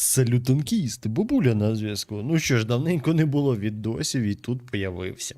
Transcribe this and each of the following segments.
Салютонкіст, бабуля на зв'язку. Ну що ж, давненько не було відосів і тут появився.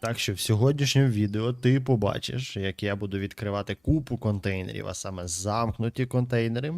Так що в сьогоднішньому відео ти побачиш, як я буду відкривати купу контейнерів, а саме замкнуті контейнери,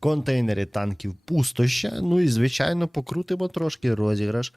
контейнери танків пустоща. Ну і, звичайно, покрутимо трошки розіграш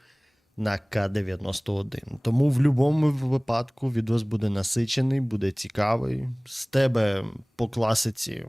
на К-91. Тому в будь-якому випадку відос буде насичений, буде цікавий. З тебе по класиці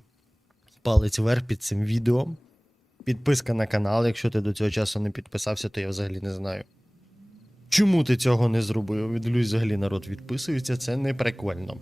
палець вверх під цим відео. Підписка на канал, якщо ти до цього часу не підписався, то я взагалі не знаю. Чому ти цього не зробив? Відлюсь взагалі народ відписується, це не прикольно.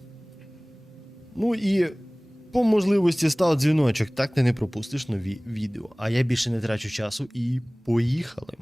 Ну і по можливості став дзвіночок, так ти не пропустиш нові відео. А я більше не трачу часу і поїхали.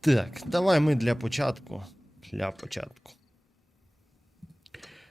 Так, давай ми для початку. Для початку.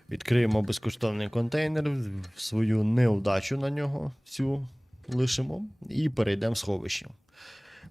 Відкриємо безкоштовний контейнер, свою неудачу на нього всю лишимо і перейдемо в сховище.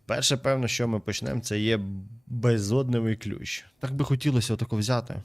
Перше, певно, що ми почнемо, це є безодневий ключ. Так би хотілося отако взяти,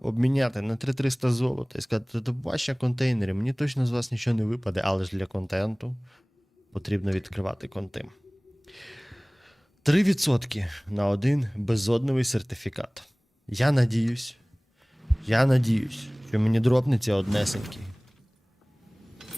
обміняти на 3300 золота і сказати, до бачення контейнери, мені точно з вас нічого не випаде, але ж для контенту потрібно відкривати конти. 3% на один безодновий сертифікат. Я надіюсь, я надіюсь, що мені дропнеться однесенький.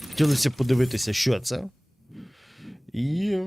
Хотілося подивитися, що це. І,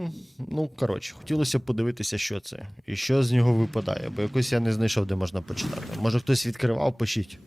ну, коротше, хотілося подивитися, що це. І що з нього випадає, бо якось я не знайшов, де можна почитати. Може хтось відкривав, пишіть.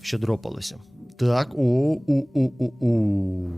Що дропалося. Так, о, у, у, у, у.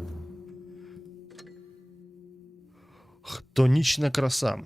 Хтонічна краса.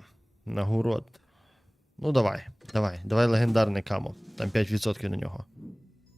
Нагород. Ну, давай, давай, давай легендарне камо. Там 5% на нього.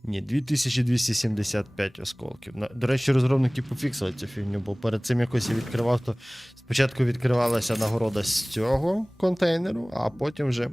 Ні, 2275 осколків. До речі, розробники пофіксили цю фігню, бо перед цим якось я відкривав, то спочатку відкривалася нагорода з цього контейнеру, а потім вже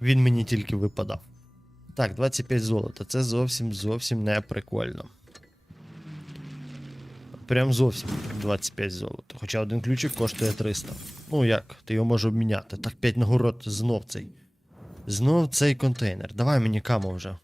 він мені тільки випадав. Так, 25 золота. Це зовсім зовсім не прикольно. Прям зовсім 25 золота. Хоча один ключик коштує 300. Ну як, ти його можеш обміняти. Так, 5 нагород знов цей. Знов цей контейнер. Давай мені камо вже.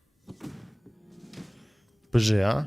ПЖА.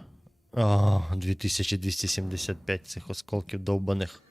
А, 2275 цих осколків довбаних.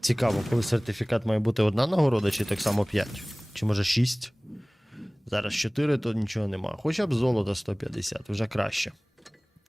Цікаво, коли сертифікат має бути одна нагорода, чи так само 5? Чи може 6? Зараз 4, то нічого нема. Хоча б золото 150, вже краще.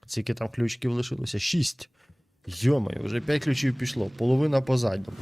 Скільки там ключиків лишилося? 6. Йомаю, вже 5 ключів пішло, половина позаду.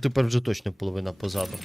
Тепер вже точно половина позаду.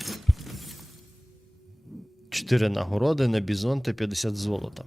4 нагороди на бізон та 50 золота.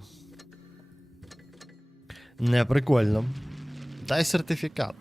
Не прикольно. Дай сертифікат.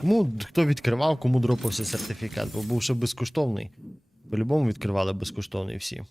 Кому хто відкривав, кому дропався сертифікат, бо був ще безкоштовний. По-любому відкривали безкоштовний всі.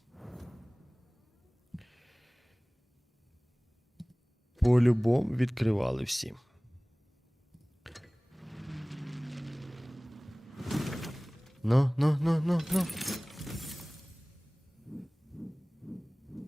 По-любому відкривали всі. Ну, ну, ну, ну, ну.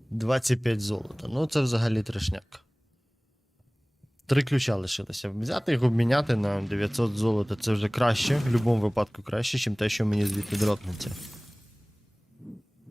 25 золота. Ну, це взагалі трешняк. Три ключа лишилося. Взяти їх обміняти на 900 золота це вже краще, в будь-якому випадку краще, ніж те, що мені звідти дропнеться.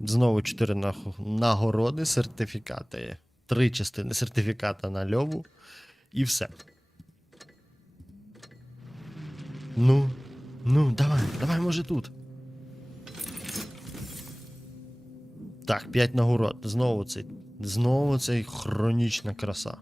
Знову 4 нагороди, сертифікати. Три частини сертифіката на льову. І все. Ну, ну, давай, давай, може тут. Так, 5 нагород. Знову цей. Знову цей хронічна краса.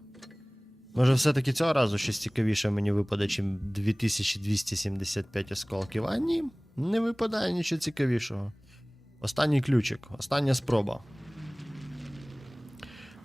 Може, все-таки цього разу щось цікавіше мені випаде, чим 2275 осколків. А ні, не випадає нічого цікавішого. Останній ключик, остання спроба.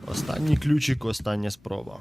Останній ключик, остання спроба.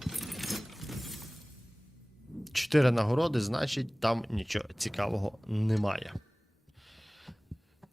Чотири нагороди, значить, там нічого цікавого немає.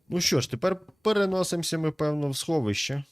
Ну що ж, тепер переносимося ми, певно, в сховище.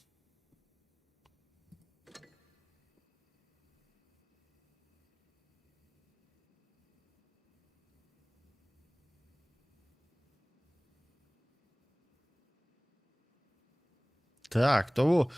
Так, того.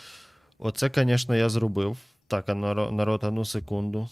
Оце, звісно, я зробив. Так, а наро- народ, а ну секунду.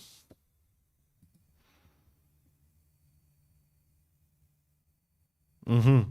Угу.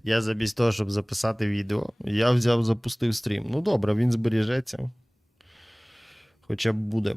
Я замість того, щоб записати відео, я взяв, запустив стрім. Ну добре, він збережеться. Хоча б буде.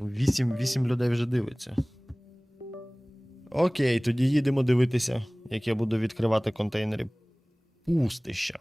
Вісім, вісім людей вже дивиться. Окей, тоді їдемо дивитися, як я буду відкривати контейнери пустища.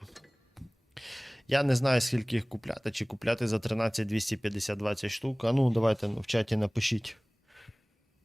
Я не знаю, скільки їх купляти, чи купляти за 13 250 20 штук. А ну, давайте в чаті напишіть.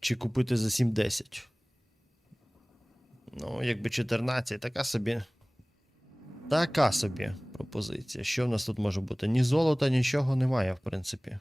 Чи купити за 7-10. Ну, якби 14, така собі. Така собі пропозиція. Що в нас тут може бути? Ні золота, нічого немає, в принципі.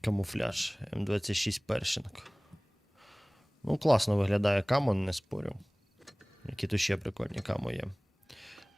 Камуфляж М26 першинг. Ну, класно виглядає камон, не спорю. Які тут ще прикольні камо є.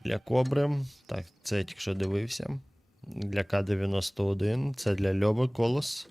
Для кобри. Так, це я тільки що дивився. Для К91. Це для Льоби колос.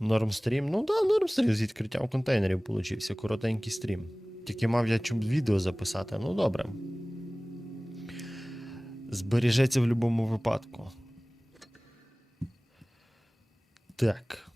Нормстрім. Ну да, нормстрім з відкриттям контейнерів получився. Коротенький стрім. Тільки мав я чим відео записати. Ну добре. Збережеться в будь-якому випадку. Так.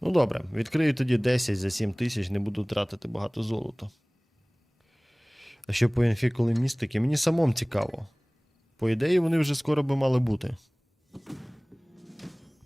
Ну добре, відкрию тоді 10 за 7 тисяч, не буду тратити багато золота. А ще по інфі, коли містики, мені самому цікаво. По ідеї, вони вже скоро би мали бути.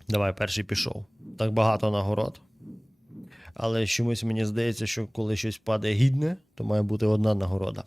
Давай, перший пішов. Так багато нагород. Але чомусь мені здається, що коли щось падає гідне, то має бути одна нагорода.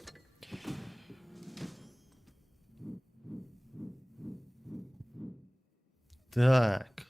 Так.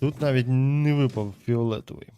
Тут навіть не випав фіолетовий.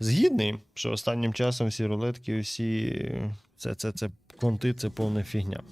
Згідний, що останнім часом всі рулетки, всі. Це, це, це конти, це повна фігня.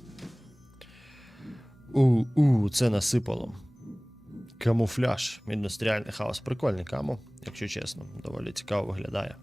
У, у, це насипало. Камуфляж. Індустріальний хаос. Прикольний камо, якщо чесно. Доволі цікаво виглядає.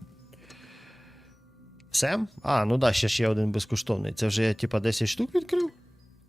Все? А, ну да, ще ж є один безкоштовний. Це вже я типа 10 штук відкрив?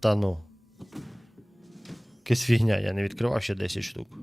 Та ну. Якась фігня, я не відкривав ще 10 штук.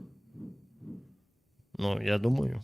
Ну, я думаю.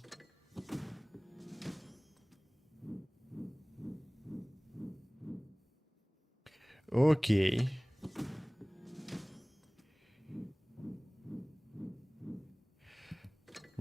Окей.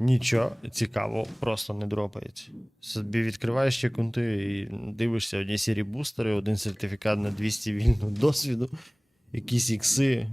Нічого цікаво, просто не дропається. Собі відкриваєш ще конти і дивишся одні сірі бустери, один сертифікат на 200 вільного досвіду, якісь ікси.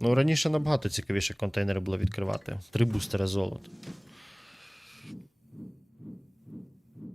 Ну, раніше набагато цікавіше контейнери було відкривати. Три бустери золота.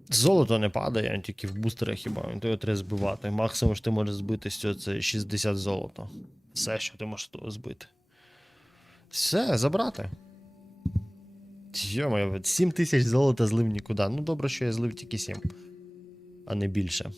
Золото не падає, тільки в бустерах хіба. То його треба збивати. Максимум, що ти можеш збити з цього, це 60 золота. Все, що ти можеш того збити. Все, забрати. Йо-моє, 7 тисяч золота злив нікуди. Ну добре, що я злив тільки 7, а не більше.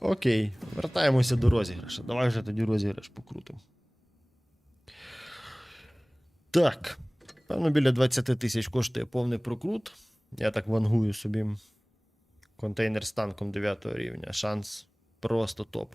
Окей, вертаємося до розіграша. Давай вже тоді розіграш покрутимо. Так. Певно, біля 20 тисяч коштує повний прокрут. Я так вангую собі. Контейнер з танком 9 рівня. Шанс просто топ.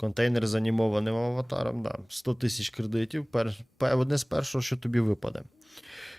Контейнер з анімованим аватаром, да. 100 тисяч кредитів. Пер... пе- Одне з першого, що тобі випаде.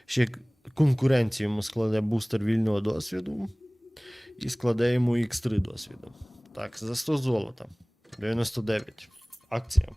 Ще к- конкуренцію йому складе бустер вільного досвіду. І складе йому X3 досвіду. Так, за 100 золота. 99. Акція.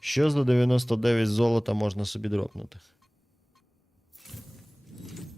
Що за 99 золота можна собі дропнути?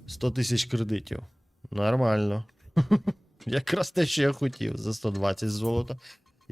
100 тисяч кредитів. Нормально. Якраз те, що я хотів за 120 золота.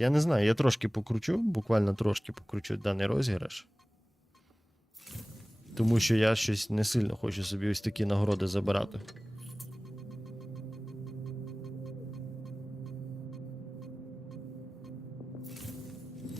Я не знаю, я трошки покручу, буквально трошки покручу даний розіграш. Тому що я щось не сильно хочу собі ось такі нагороди забирати.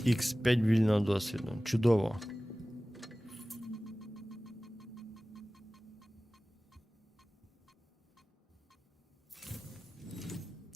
X5 вільного досвіду. Чудово.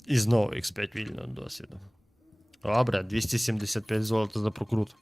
І знову X5 вільного досвіду. Добре, 275 золота за прокрут.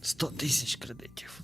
Сто тисяч кредитів.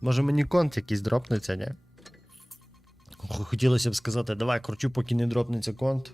Може мені конт якийсь дропнеться, ні? Хотілося б сказати, давай кручу, поки не дропнеться конт.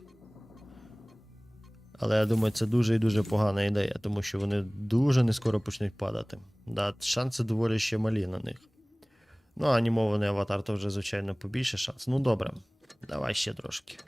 Але я думаю, це дуже і дуже погана ідея, тому що вони дуже не скоро почнуть падати. Да, шанси доволі ще малі на них. Ну, анімований аватар то вже, звичайно, побільше шанс. Ну добре, давай ще трошки.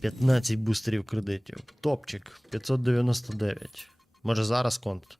П'ятнадцять бустерів кредитів. Топчик. 599. Може зараз конт.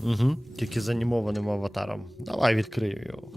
Угу, тільки з анімованим аватаром. Давай відкрию його.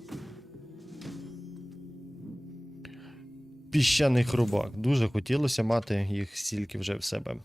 Піщаний хрубак. Дуже хотілося мати їх стільки вже в себе.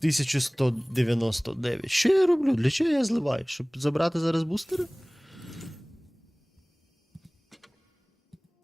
1199. Що я роблю? Для чого я зливаю? Щоб забрати зараз бустери?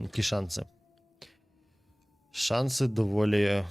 Які шанси? Шанси доволі.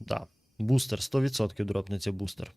Да. Бустер, 100% дропнеться бустер.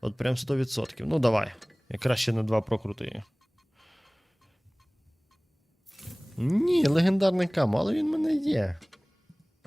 От прям 100%. Ну давай. Я краще на 2 прокрути. Ні, легендарний кам, але він в мене є.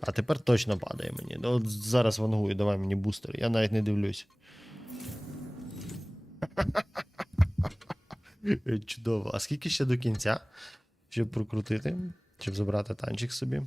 А тепер точно падає мені. Ну, От зараз вангую, давай мені бустер. Я навіть не дивлюсь. Чудово. А скільки ще до кінця? Щоб прокрутити? Щоб забрати танчик собі?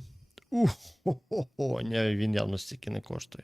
Ухо-хо-хо. Ні, він явно стільки не коштує.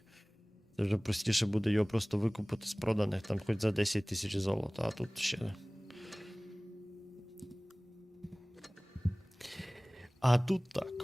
Це вже простіше буде його просто викупити з проданих там хоч за 10 тисяч золота, а тут ще. А тут так.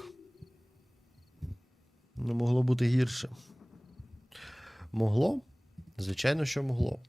Не могло бути гірше. Могло? Звичайно, що могло.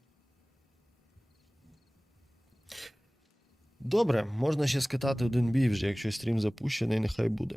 Добре, можна ще скатати один бій вже, якщо стрім запущений, нехай буде.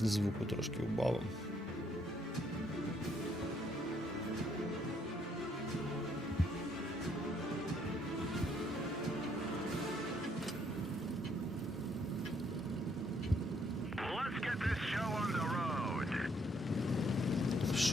Звуку трошки убавимо.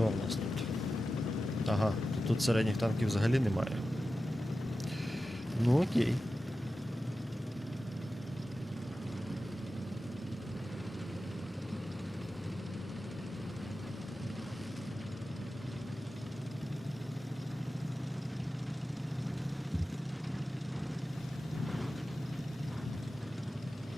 Що в нас тут? Ага, тут середніх танків взагалі немає. Ну окей.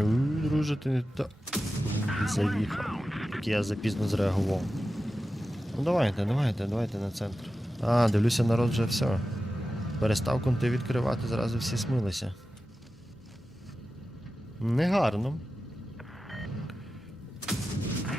У, друже, ти не та. Заїхав. Як я запізно зреагував. Ну давайте, давайте, давайте на центр. А, дивлюся, народ вже все. Перестав конти відкривати, зразу всі смилися. Негарно.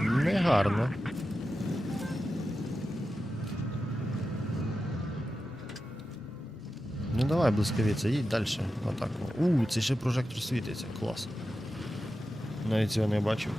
Негарно. Ну давай, блискавіця, їдь далі. Отак. У, це ще прожектор світиться. Клас. Навіть цього не бачив.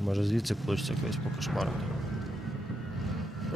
Може звідси получиться якось покошмарити.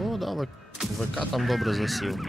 О, да, ВК там добре засів.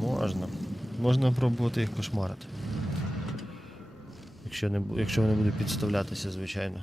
Можна. Можна пробувати їх кошмарити. Якщо, не, якщо вони будуть підставлятися, звичайно.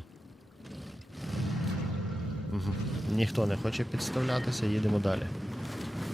Угу. Ніхто не хоче підставлятися, їдемо далі.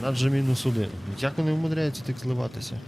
Надже мінус один. Як вони вмудряються так зливатися?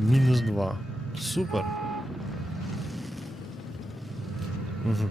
Мінус два. Супер. Угу.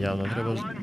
Явно треба.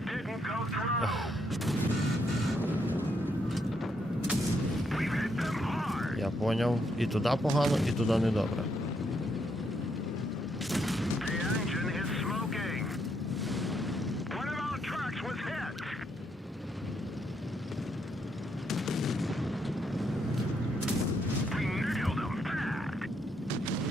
Я поняв. І туди погано, і туди недобре.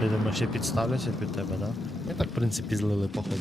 Ти думаєш, ще підставляться під тебе, да? Ми так, в принципі, злили, походу.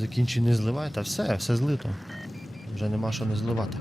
Закінчуй не зливай, та все, все злито. Вже нема що не зливати.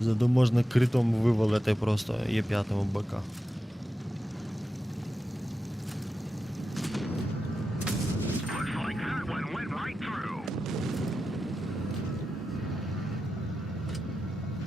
Зато можна критом вивалити просто є п'ятому through.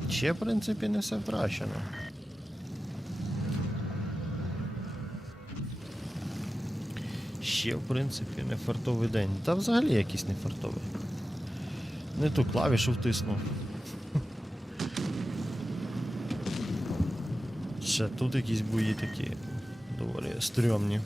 Ще, в принципі, не все втрачено. Ще, в принципі, не фартовий день. Та взагалі якийсь не фартовий. Не ту клавішу втиснув. Ще тут якісь бої такі доволі стрьомні.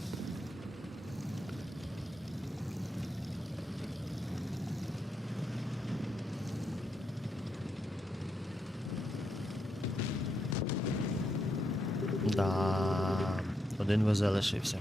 Да, один ВЗ лишився.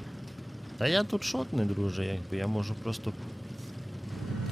Та я тут шотний, друже, якби я можу просто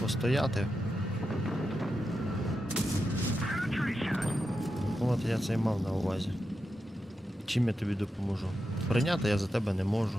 постояти. От я це й мав на увазі. Чим я тобі допоможу? Прийняти я за тебе не можу.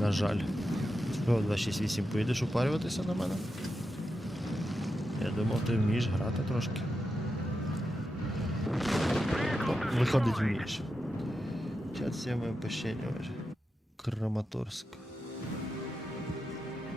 На жаль. Що, 268 поїдеш упарюватися на мене? Я думав, ти вмієш грати трошки. Виходить вмієш. Чат всем моим пощення вже. Краматорськ.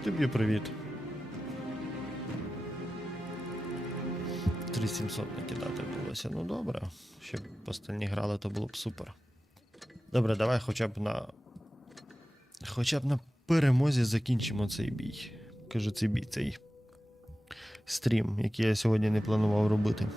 Тобі привіт. 3700 накидати вдалося. Ну добре. Щоб остальні грали, то було б супер. Добре, давай хоча б на. Хоча б на перемозі закінчимо цей бій. Кажу, цей бій, цей стрім, який я сьогодні не планував робити.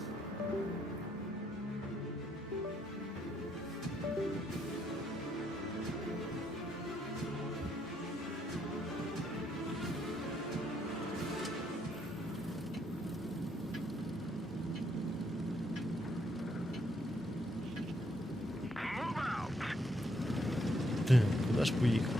Так, куди ж поїхати?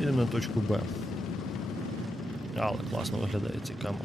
Їдемо на точку Б. Але класно виглядає цікаво.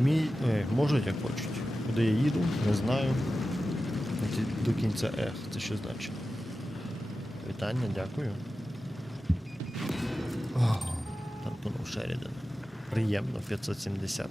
Мій. Ой, можуть як хочуть. Куди я їду, не знаю. До кінця ех, це що значить? Вітання, дякую. Ох, Антонов Шерідан. Приємно, 570.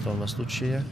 Хто в нас тут ще є?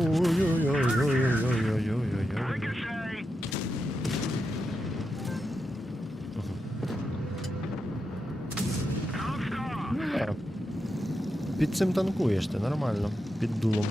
Ой-ой-ой-ой-ой-ой-ой-ой-ой-ой. Ricochet. Outstar. Ну, да. Під цим танкуєш ти, нормально. Під дулом.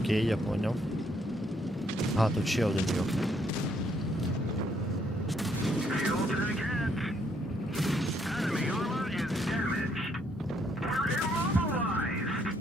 Окей, я поняв. А, тут ще один immobilized.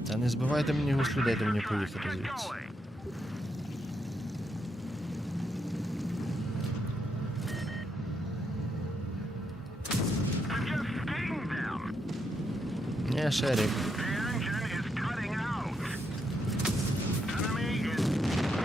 Та не збивайте мені гуслю, дайте мені поїхати звідси. мене шерік.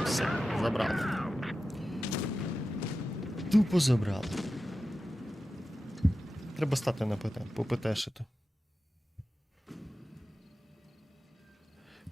Все, забрали. Тупо забрали. Треба стати на ПТ, по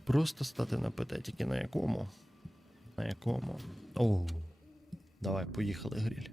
Просто стати на ПТ, тільки на якому? На якому? Оу. Давай, поїхали, гріль.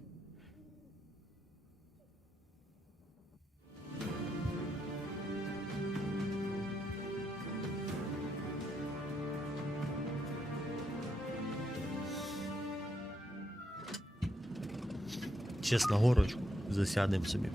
Чесно, горочку засядемо собі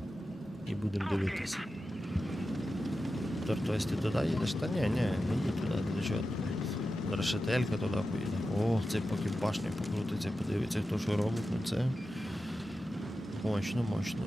і будемо дивитися. Торто, ти туди їдеш? Та ні, ні, не їдь туди, ти чого? Зараз туди поїде. О, цей поки башня покрутиться, подивиться, хто що робить, ну це. Мощно, мощно.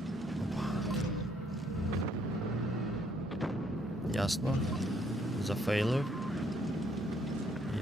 Ясно. Зафейлив.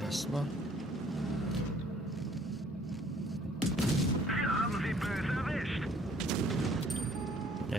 Ясно.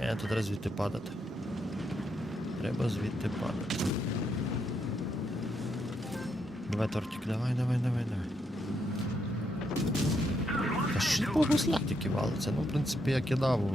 Ні, тут треба звідти падати. Треба звідти падати. Давай, тортик, давай, давай, давай, давай. Та що по гуслях валиться? Ну, в принципі, я кидав.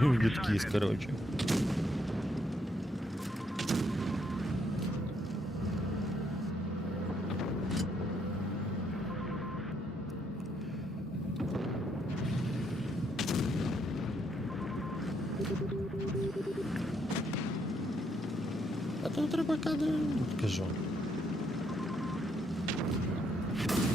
Відкіс, коротше. А то треба кадр. Кажу.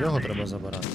Його треба забирати.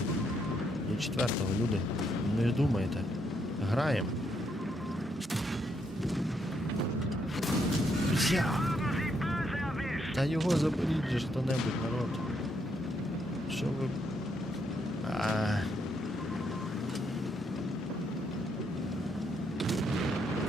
четвертого, люди. Не думайте. Граємо. Я. Та його заберіть же хто-небудь, народ. Що ви. А.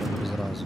Там зразу.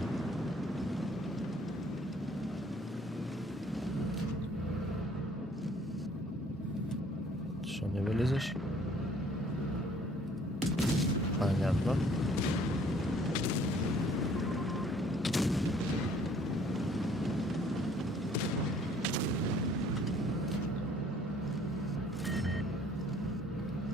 Що, не вилізеш? Понятно.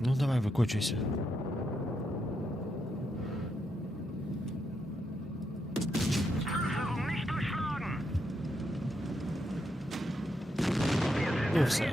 Ну давай, durchschlagen. Ну все.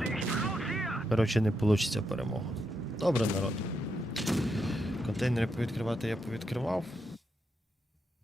Коротше, не вийде перемога. Добре, народ. Контейнери повідкривати я повідкривав.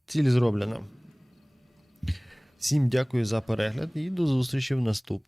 Ціль зроблена. Всім дякую за перегляд і до зустрічі в наступному.